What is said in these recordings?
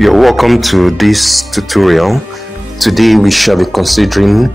You're welcome to this tutorial. Today we shall be considering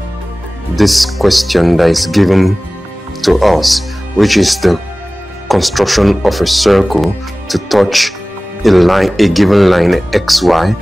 this question that is given to us, which is the construction of a circle to touch a line, a given line xy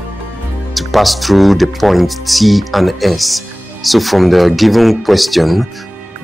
to pass through the point T and S. So from the given question,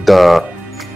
the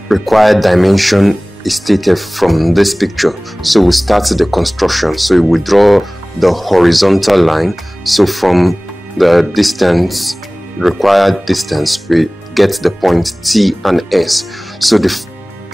required dimension is stated from this picture. So we start the construction. So we draw the horizontal line. So from the distance, required distance, we get the point T and S. So the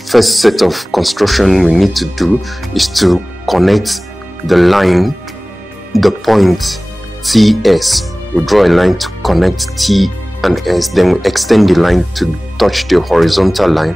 first set of construction we need to do is to connect the line, the point TS. We draw a line to connect T and S, then we extend the line to touch the horizontal line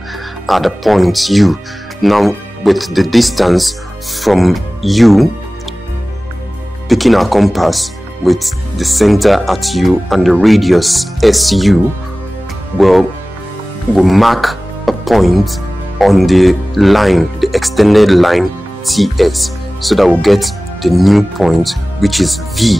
at the point U. Now, with the distance from U, picking our compass with the center at U and the radius SU, will will mark a point on the line, the extended line TS, so that we'll get the new point, which is V.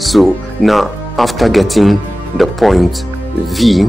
So now, after getting the point V,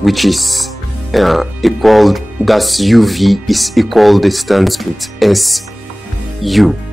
which is uh, equal, that's UV is equal distance with SU.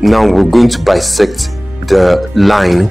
Now we're going to bisect the line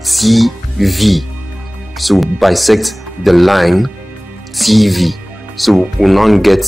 TV. So bisect the line TV. So we'll now get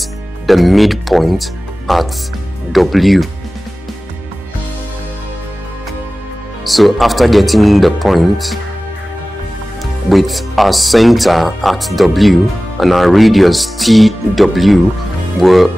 the midpoint at W. So after getting the point with our center at W and our radius TW, we'll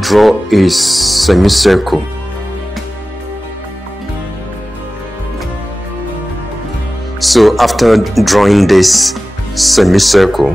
draw a semicircle. So after drawing this semicircle,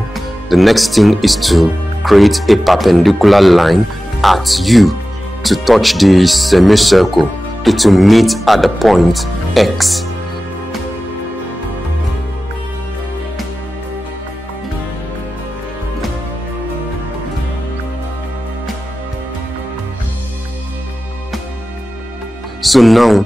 the next thing is to create a perpendicular line at U to touch the semicircle. It will meet at the point X. So now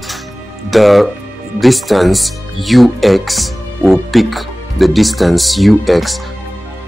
the distance ux will pick the distance ux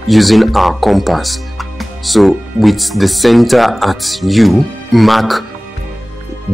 using our compass. So with the center at u, mark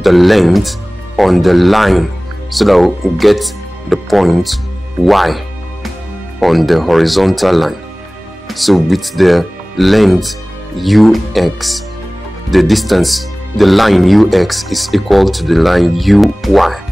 the length on the line so that we'll get the point y on the horizontal line. So with the length ux, the distance, the line ux is equal to the line uy.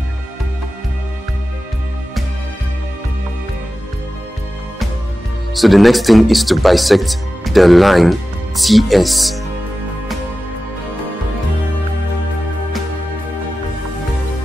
So the next thing is to bisect the line TS.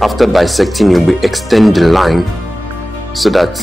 After bisecting it, we extend the line so that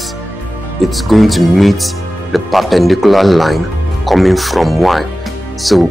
it's going to meet the perpendicular line coming from Y. So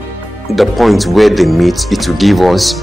the point where they meet, it will give us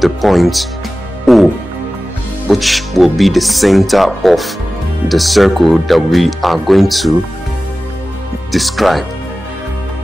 the point O, which will be the center of the circle that we are going to describe.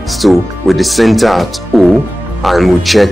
So with the center at O, and we'll check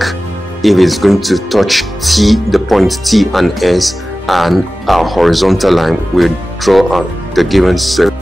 if it's going to touch T, the point T and S, and our horizontal line, we'll draw the given circle.